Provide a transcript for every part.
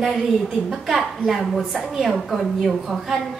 huyện Nari, tỉnh Bắc Cạn là một xã nghèo còn nhiều khó khăn.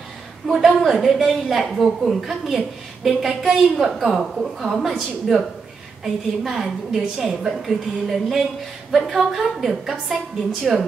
Mùa đông ở nơi đây lại vô cùng khắc nghiệt, đến cái cây ngọn cỏ cũng khó mà chịu được. ấy thế mà những đứa trẻ vẫn cứ thế lớn lên, vẫn khao khát được cắp sách đến trường.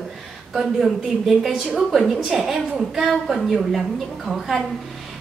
Con đường tìm đến cái chữ của những trẻ em vùng cao còn nhiều lắm những khó khăn.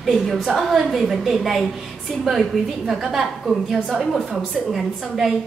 Để hiểu rõ hơn về vấn đề này, xin mời quý vị và các bạn cùng theo dõi một phóng sự ngắn sau đây.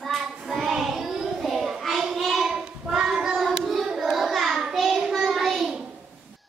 Bạn bè như thể anh em quan tâm giúp đỡ càng thêm thân tình.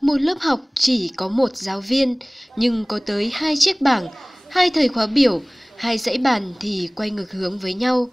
Một lớp học chỉ có một giáo viên, nhưng có tới hai chiếc bảng, hai thời khóa biểu, hai dãy bàn thì quay ngược hướng với nhau.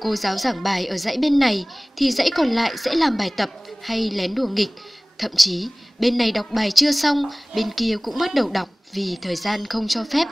Cô giáo giảng bài ở dãy bên này thì dãy còn lại sẽ làm bài tập hay lén đùa nghịch. Thậm chí bên này đọc bài chưa xong, bên kia cũng bắt đầu đọc vì thời gian không cho phép.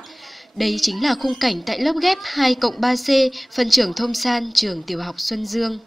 Đây chính là khung cảnh tại lớp ghép 2 cộng 3C, phân trưởng Thôm San, trường tiểu học Xuân Dương.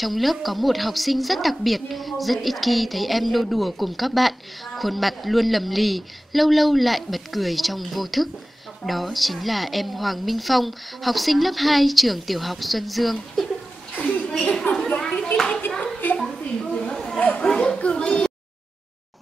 Trong lớp có một học sinh rất đặc biệt, rất ít khi thấy em nô đùa cùng các bạn, khuôn mặt luôn lầm lì, lâu lâu lại bật cười trong vô thức. Đó chính là em Hoàng Minh Phong, học sinh lớp 2 trường tiểu học Xuân Dương.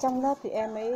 Trong lớp thì em ấy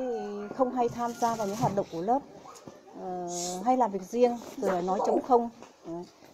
không hay tham gia vào những hoạt động của lớp, ờ, hay làm việc riêng, rồi nói chống không ờ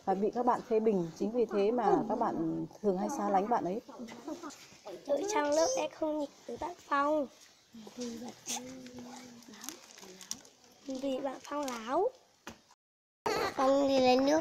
và bị các bạn phê bình. Chính vì thế mà các bạn thường hay xa lánh bạn ấy. Ở trong lớp em không nghịch với bạn Phong. Vì bạn Phong láo. Phong đi lấy nước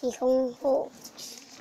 thì không hộ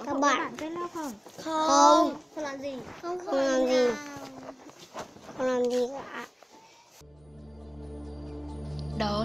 các bạn. Trên lớp không? Không, Không làm gì? không làm gì. Không làm gì cả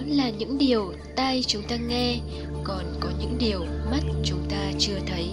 là những điều tai chúng ta nghe, còn có những điều mắt chúng ta chưa thấy.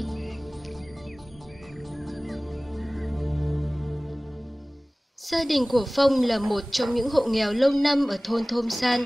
Gia đình của Phong là một trong những hộ nghèo lâu năm ở thôn Thôm San.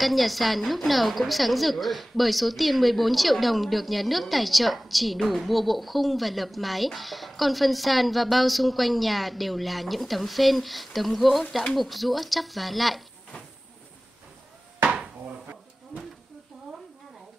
Căn nhà sàn lúc nào cũng sáng rực bởi số tiền 14 triệu đồng được nhà nước tài trợ chỉ đủ mua bộ khung và lợp mái. Còn phần sàn và bao xung quanh nhà đều là những tấm phên, tấm gỗ đã mục rũa chắp vá lại.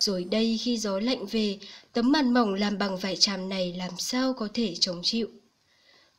Rồi đây khi gió lạnh về, tấm màn mỏng làm bằng vải tràm này làm sao có thể chống chịu.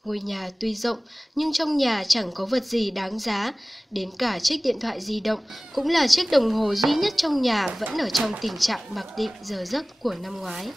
Ngôi nhà tuy rộng, nhưng trong nhà chẳng có vật gì đáng giá. Đến cả chiếc điện thoại di động, cũng là chiếc đồng hồ duy nhất trong nhà vẫn ở trong tình trạng mặc định giờ giấc của năm ngoái.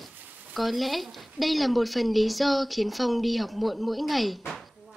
Có lẽ đây là một phần lý do khiến Phong đi học muộn mỗi ngày.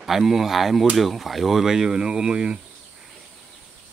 hai mua hai mua được không phải thôi bây giờ nó có mới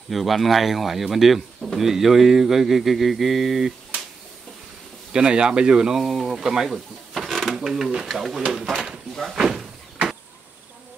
giờ ban ngày không phải giờ ban đêm vì rơi cái cái cái cái cái cái này ra bây giờ nó cái máy của có cháu có bắt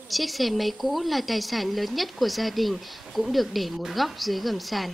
Chiếc xe máy cũ là tài sản lớn nhất của gia đình, cũng được để một góc dưới gầm sàn.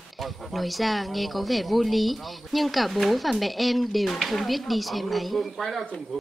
Nói ra nghe có vẻ vô lý, nhưng cả bố và mẹ em đều không biết đi xe máy.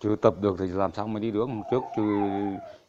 chưa tập được thì làm sao mà đi được trước chứ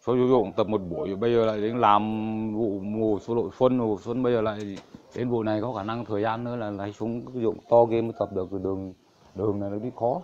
số sử dụng tập một buổi bây giờ lại đến làm vụ mùa số đội xuân mùa xuân bây giờ lại đến vụ này có khả năng thời gian nữa là lại xuống sử dụng to kia mới tập được đường đường này nó đi khó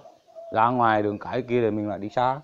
ra ngoài đường cái kia thì mình lại đi xa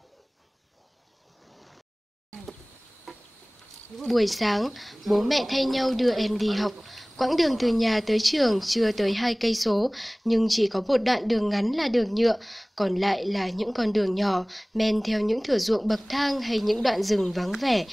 Buổi sáng, bố mẹ thay nhau đưa em đi học. Quãng đường từ nhà tới trường chưa tới hai cây số, nhưng chỉ có một đoạn đường ngắn là đường nhựa, còn lại là những con đường nhỏ men theo những thửa ruộng bậc thang hay những đoạn rừng vắng vẻ.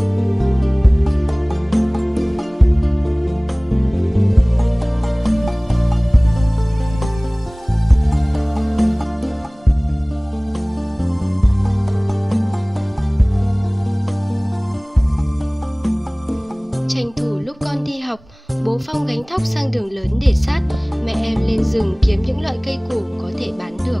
Phong gánh thóc sang đường lớn để sát, mẹ em lên rừng kiếm những loại cây củ có thể bán được.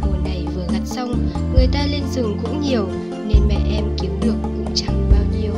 Mùa người ta lên rừng cũng nhiều nên mẹ em kiếm được cũng chẳng bao nhiêu.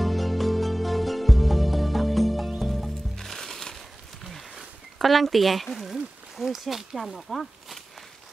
Có lăng tỉ à? Ôi xem chả nó quá.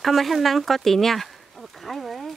Ông ấy lăng có tỉ nè. Ở cái vậy.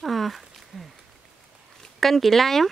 Ờ. Cân ký lai không?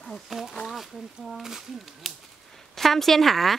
À Tham xiên hả?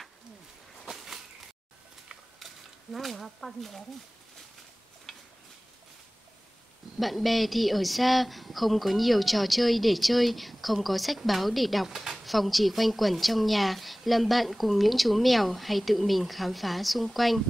Bạn bè thì ở xa, không có nhiều trò chơi để chơi, không có sách báo để đọc. Phong chỉ quanh quẩn trong nhà, làm bạn cùng những chú mèo hay tự mình khám phá xung quanh.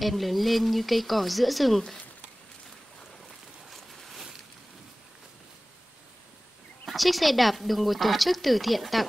Em lớn lên như cây cỏ giữa rừng. Chiếc xe đạp được một tổ chức từ thiện tặng,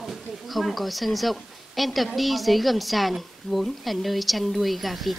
không có sân rộng. Em tập đi dưới gầm sàn, vốn là nơi chăn nuôi gà vịt.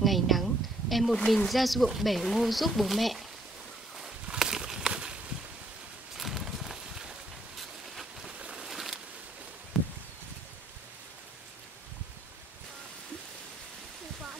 Ngày nắng, em một mình ra ruộng bẻ ngô giúp bố mẹ.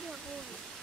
六公里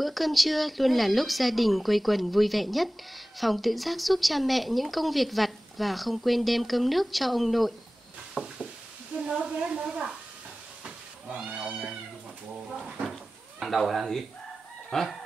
Bữa cơm trưa luôn là lúc gia đình quây quần vui vẻ nhất. Phòng tự giác giúp cha mẹ những công việc vặt và không quên đem cơm nước cho ông nội. ăn đầu ăn gì hả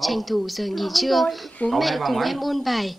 Tranh thủ giờ nghỉ trưa, bố mẹ cùng em ôn bài.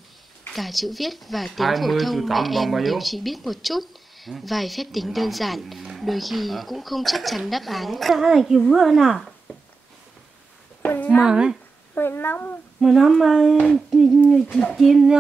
Cả chữ viết và tiếng phổ 20 thông mẹ em đều chỉ biết một chút. Vài phép tính đơn giản, đôi khi cũng không chắc chắn đáp án. Cái này kiểu vừa nào. Mà ấy. mười năm Mà nó mà chín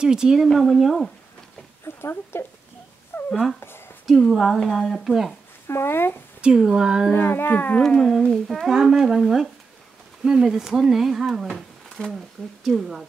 chữ chín mà bao nhiêu? chữ Hả? Chữ là là bưởi. má Chữ là kiểu vừa mà ta mai bao nhiêu? Mai mày thôn này hai rồi. Vừa.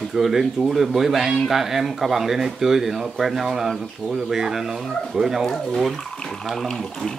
thì cứ đến chú rồi bới bạn các em các bằng lên đây chơi thì nó quen nhau là số rồi về là nó cưới nhau luôn. Hai năm một chín.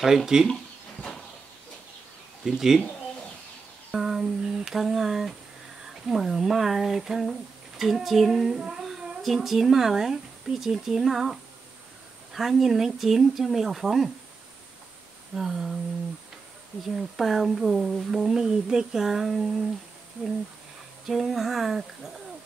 Hai chín. Chín chín. Thằng à, mở mà thằng chín chín chín chín mà ấy bị chín chín mà hai nghìn 零 chín cho mày ở phòng ờ giờ ba bố bố mày đây cả chứ ha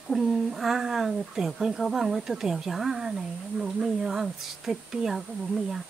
cùng à ha tiểu con có bằng với tôi tiểu ha này. Bố mày hàng tiếp bia của bố mày à.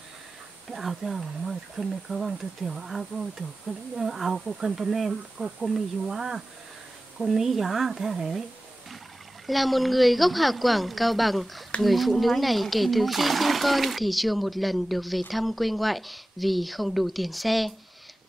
Áo tôi mà con có bằng tôi tiểu áo của tiểu áo của con bên em của cô mày quá con ní giá thế này đấy. Là một người gốc Hà Quảng, Cao Bằng, người phụ nữ này kể từ khi sinh con thì chưa một lần được về thăm quê ngoại vì không đủ tiền xe.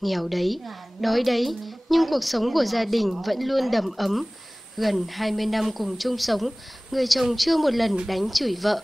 Nghèo đấy, đói đấy, nhưng cuộc sống của gia đình vẫn luôn đầm ấm. Gần 20 năm cùng chung sống, người chồng chưa một lần đánh chửi vợ.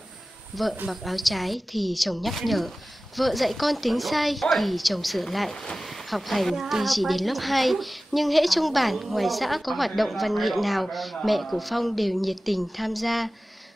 Vợ mặc áo trái thì chồng nhắc nhở, vợ dạy con tính sai thì chồng sửa lại. Học hành tuy chỉ đến lớp 2, nhưng hễ trong bản ngoài xã có hoạt động văn nghệ nào, mẹ của Phong đều nhiệt tình tham gia.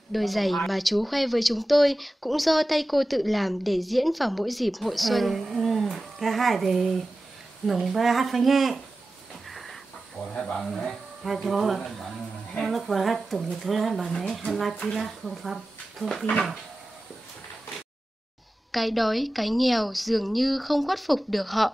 Đôi giày mà chú khoe với chúng tôi cũng do tay cô tự làm để diễn vào mỗi dịp hội xuân. ừ, cái hai thì nồng và hát phải nghe còn hai bạn này hát cho nó phải hát tổng cái thứ hát bản ấy hát la chi la không phạm không pi Cái đói, cái nghèo dường như không khuất phục được họ.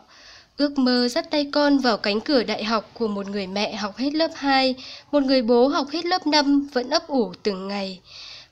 Ước mơ dắt tay con vào cánh cửa đại học của một người mẹ học hết lớp 2, một người bố học hết lớp 5 vẫn ấp ủ từng ngày.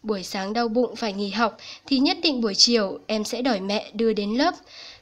Buổi sáng đau bụng phải nghỉ học thì nhất định buổi chiều em sẽ đòi mẹ đưa đến lớp.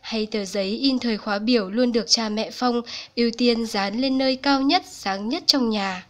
Hay tờ giấy in thời khóa biểu luôn được cha mẹ Phong ưu tiên dán lên nơi cao nhất, sáng nhất trong nhà.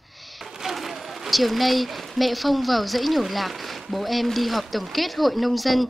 Chiều nay, mẹ Phong vào dãy nhổ lạc, bố em đi họp tổng kết hội nông dân.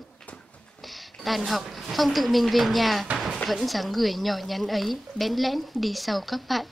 Tàn học, Phong tự mình về nhà, vẫn dáng người nhỏ nhắn ấy, bén lẽn đi sau các bạn.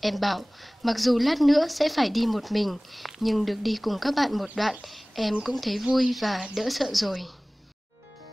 Em bảo, mặc dù lát nữa sẽ phải đi một mình, nhưng được đi cùng các bạn một đoạn, em cũng thấy vui và đỡ sợ rồi.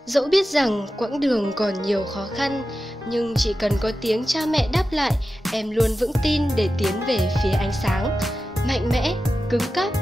Dẫu biết rằng quãng đường còn nhiều khó khăn, nhưng chỉ cần có tiếng cha mẹ đáp lại, em luôn vững tin để tiến về phía ánh sáng, mạnh mẽ, cứng cáp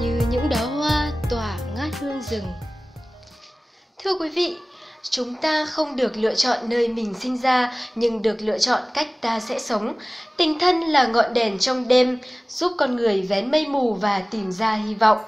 như những đóa hoa tỏa ngát hương rừng. Thưa quý vị, chúng ta không được lựa chọn nơi mình sinh ra, nhưng được lựa chọn cách ta sẽ sống. Tình thân là ngọn đèn trong đêm, giúp con người vén mây mù và tìm ra hy vọng.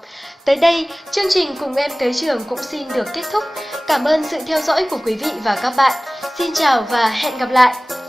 Tới đây, chương trình cùng em tới trường cũng xin được kết thúc. Cảm ơn sự theo dõi của quý vị và các bạn. Xin chào và hẹn gặp lại!